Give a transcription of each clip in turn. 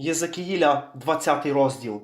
Єзекіїля, 20 розділ.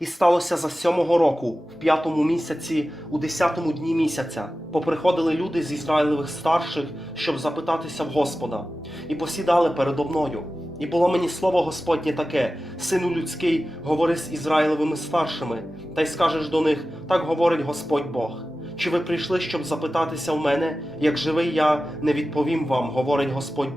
І сталося за сьомого року, в п'ятому місяці, у десятому дні місяця, поприходили люди з Ізраїлевих старших, щоб запитатися в Господа, і посідали передо мною. І було мені слово Господнє таке: Сину людський, говори з Ізраїлевими старшими, та й скажеш до них: так говорить Господь Бог. Чи ви прийшли, щоб запитатися в мене, як живий я, не відповім вам, говорить Господь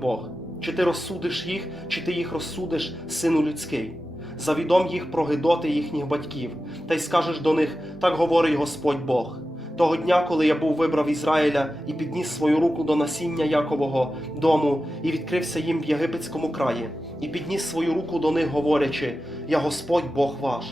Бог. Чи ти розсудиш їх, чи ти їх розсудиш, сину людський? Завідом їх про гидоти їхніх батьків, та й скажеш до них, так говорить Господь Бог. Того дня, коли я був вибрав Ізраїля і підніс свою руку до насіння Якового дому, і відкрився їм в єгипетському краї, і підніс свою руку до них, говорячи: Я Господь Бог ваш.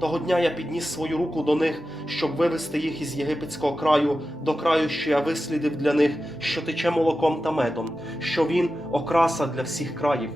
Того дня я підніс свою руку до них, щоб вивести їх із єгипетського краю до краю, що я вислідив для них, що тече молоком та медом, що він окраса для всіх країв.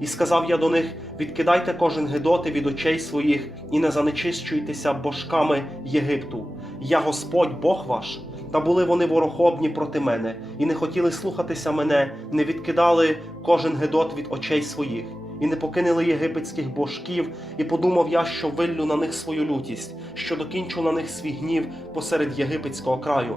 І сказав я до них: відкидайте кожен гидоти від очей своїх, і не занечищуйтеся божками Єгипту. Я Господь Бог ваш. Та були вони ворохобні проти мене, і не хотіли слухатися мене, не відкидали кожен гидот від очей своїх, і не покинули єгипетських божків, і подумав я, що виллю на них свою лютість, що докінчу на них свій гнів посеред єгипетського краю.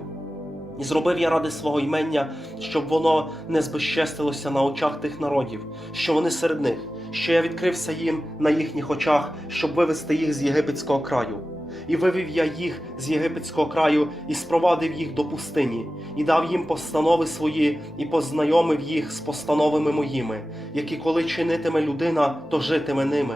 І зробив я ради свого ймення, щоб воно не збезчестилося на очах тих народів, що вони серед них, що я відкрився їм на їхніх очах, щоб вивести їх з єгипетського краю. І вивів я їх з єгипетського краю і спровадив їх до пустині, і дав їм постанови свої, і познайомив їх з постановами моїми, які коли чинитиме людина, то житиме ними.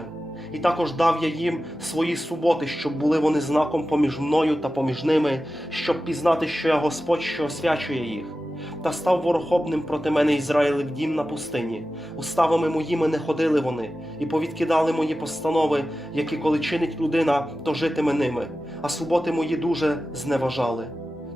І також дав я їм свої суботи, щоб були вони знаком поміж мною та поміж ними, щоб пізнати, що я Господь, що освячує їх. Та став ворохобним проти мене Ізраїлев дім на пустині. Уставами моїми не ходили вони, і повідкидали мої постанови, які коли чинить людина, то житиме ними, а суботи мої дуже зневажали.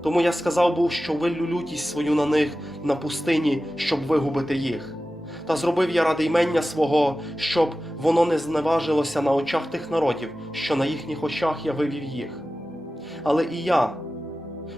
Тому я сказав був, що виллю лютість свою на них на пустині, щоб вигубити їх. Та зробив я ради ймення свого, щоб воно не зневажилося на очах тих народів, що на їхніх очах я вивів їх. Але і я,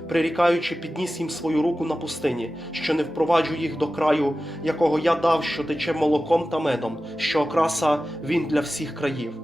прирікаючи, підніс їм свою руку на пустині, що не впроваджу їх до краю, якого я дав, що тече молоком та медом, що окраса він для всіх країв.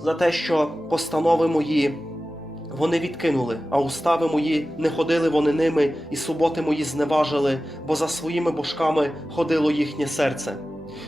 За те, що постанови мої вони відкинули, а устави мої не ходили вони ними, і суботи мої зневажили, бо за своїми божками ходило їхнє серце.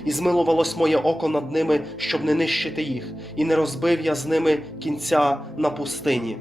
І змилувалось моє око над ними, щоб не нищити їх, і не розбив я з ними кінця на пустині.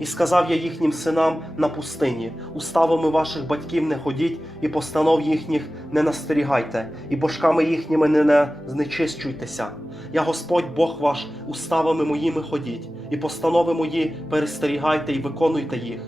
І сказав я їхнім синам на пустині: уставами ваших батьків не ходіть, і постанов їхніх не настерігайте, і божками їхніми не не знечищуйтеся. Я Господь Бог ваш, уставами моїми ходіть, і постанови мої перестерігайте і виконуйте їх.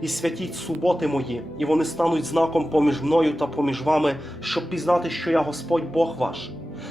І святіть суботи мої, і вони стануть знаком поміж мною та поміж вами, щоб пізнати, що я Господь Бог ваш.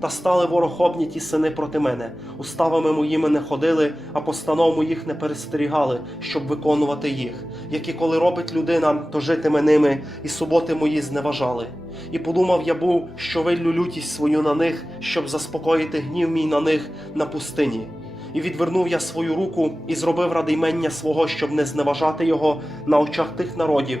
Та стали ворохобні ті сини проти мене, уставами моїми не ходили, а постанов моїх не перестерігали, щоб виконувати їх, які коли робить людина, то житиме ними, і суботи мої зневажали. І подумав я був, що виллю лютість свою на них, щоб заспокоїти гнів мій на них на пустині. І відвернув я свою руку і зробив ради ймення свого, щоб не зневажати його на очах тих народів,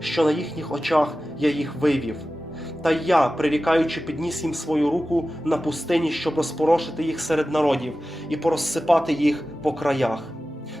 що на їхніх очах я їх вивів. Та я, прирікаючи, підніс їм свою руку на пустині, щоб розпорошити їх серед народів і порозсипати їх по краях.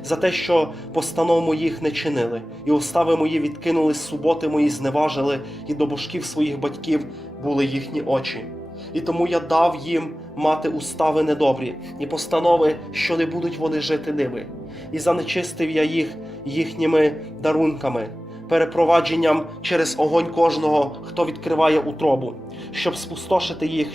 За те, що постанов моїх не чинили, і устави мої відкинули суботи мої зневажили, і до божків своїх батьків були їхні очі. І тому я дав їм мати устави недобрі, і постанови, що не будуть вони жити ними, і занечистив я їх їхніми дарунками, перепровадженням через огонь кожного, хто відкриває утробу, щоб спустошити їх,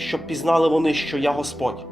щоб пізнали вони, що я Господь.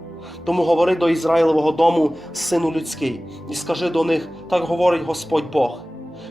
Тому говори до Ізраїлевого дому, сину людський, і скажи до них: так говорить Господь Бог.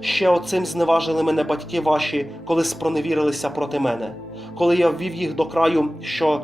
Ще оцим зневажили мене батьки ваші, коли спроневірилися проти мене, коли я ввів їх до краю, що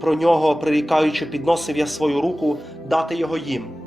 про нього, прирікаючи, підносив я свою руку дати його їм.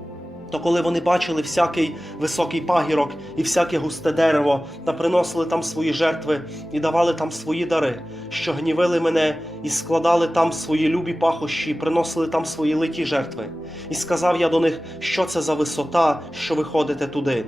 То коли вони бачили всякий високий пагірок і всяке густе дерево, та приносили там свої жертви і давали там свої дари, що гнівили мене, і складали там свої любі пахощі, і приносили там свої литі жертви. І сказав я до них, що це за висота, що ви ходите туди.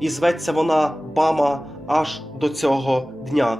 І зветься вона Бама аж до цього дня.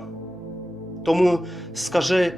Тому скажи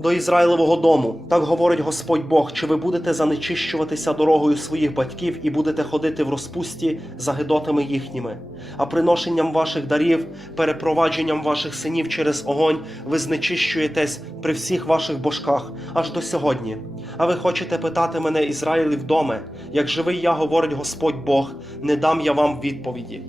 до Ізраїлевого дому. Так говорить Господь Бог, чи ви будете занечищуватися дорогою своїх батьків і будете ходити в розпусті за гидотами їхніми, а приношенням ваших дарів, перепровадженням ваших синів через огонь ви знечищуєтесь при всіх ваших божках аж до сьогодні. А ви хочете питати мене, Ізраїлів доме, як живий я, говорить Господь Бог, не дам я вам відповіді.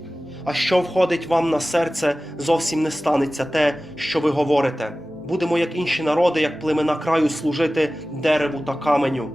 А що входить вам на серце, зовсім не станеться те, що ви говорите. Будемо, як інші народи, як племена краю, служити дереву та каменю.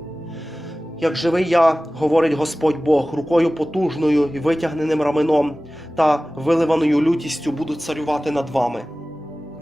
Як живий я, говорить Господь Бог, рукою потужною і витягненим раменом та виливаною лютістю буду царювати над вами.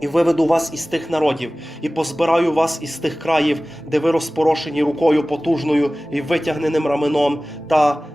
І виведу вас із тих народів, і позбираю вас із тих країв, де ви розпорошені рукою потужною і витягненим раменом та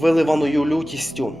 виливаною лютістю.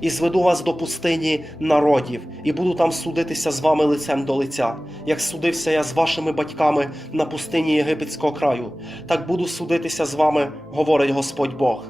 І зведу вас до пустині народів, і буду там судитися з вами лицем до лиця, як судився я з вашими батьками на пустині єгипетського краю, так буду судитися з вами, говорить Господь Бог.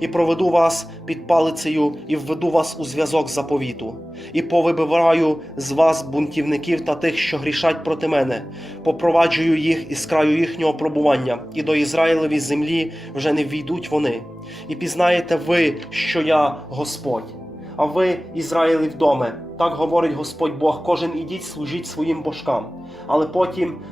І проведу вас під палицею, і введу вас у зв'язок заповіту, і повибираю з вас бунтівників та тих, що грішать проти мене, попроваджую їх із краю їхнього пробування, і до Ізраїлеві землі вже не війдуть вони. І пізнаєте ви, що я Господь. А ви, Ізраїлів доме, так говорить Господь Бог, кожен ідіть, служіть своїм божкам. Але потім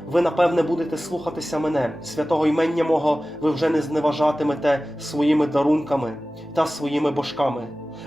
ви, напевне, будете слухатися мене, святого імення мого, ви вже не зневажатимете своїми дарунками та своїми божками.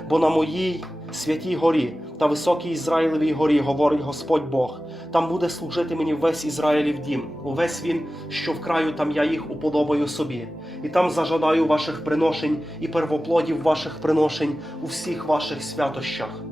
Бо на моїй святій горі та високій Ізраїлевій горі, говорить Господь Бог, там буде служити мені весь Ізраїлів дім, увесь він, що в краю там я їх уподобаю собі, і там зажадаю ваших приношень і первоплодів ваших приношень у всіх ваших святощах.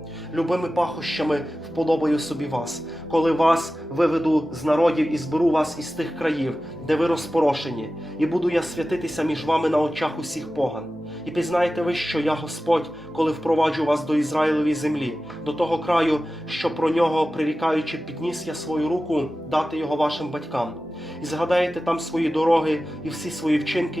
Любими пахощами вподобаю собі вас, коли вас виведу з народів і зберу вас із тих країв, де ви розпорошені, і буду я святитися між вами на очах усіх поган. І пізнаєте ви, що я Господь, коли впроваджу вас до Ізраїлевої землі, до того краю, що про нього прирікаючи, підніс я свою руку дати його вашим батькам. І згадаєте там свої дороги і всі свої вчинки,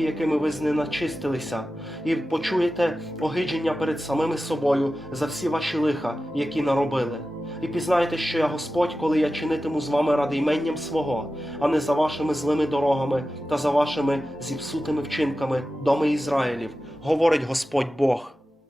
якими ви зненачистилися, і почуєте огидження перед самими собою за всі ваші лиха, які наробили. І пізнаєте, що я Господь, коли я чинитиму з вами ради іменням свого, а не за вашими злими дорогами та за вашими зіпсутими вчинками, доми Ізраїлів, говорить Господь Бог.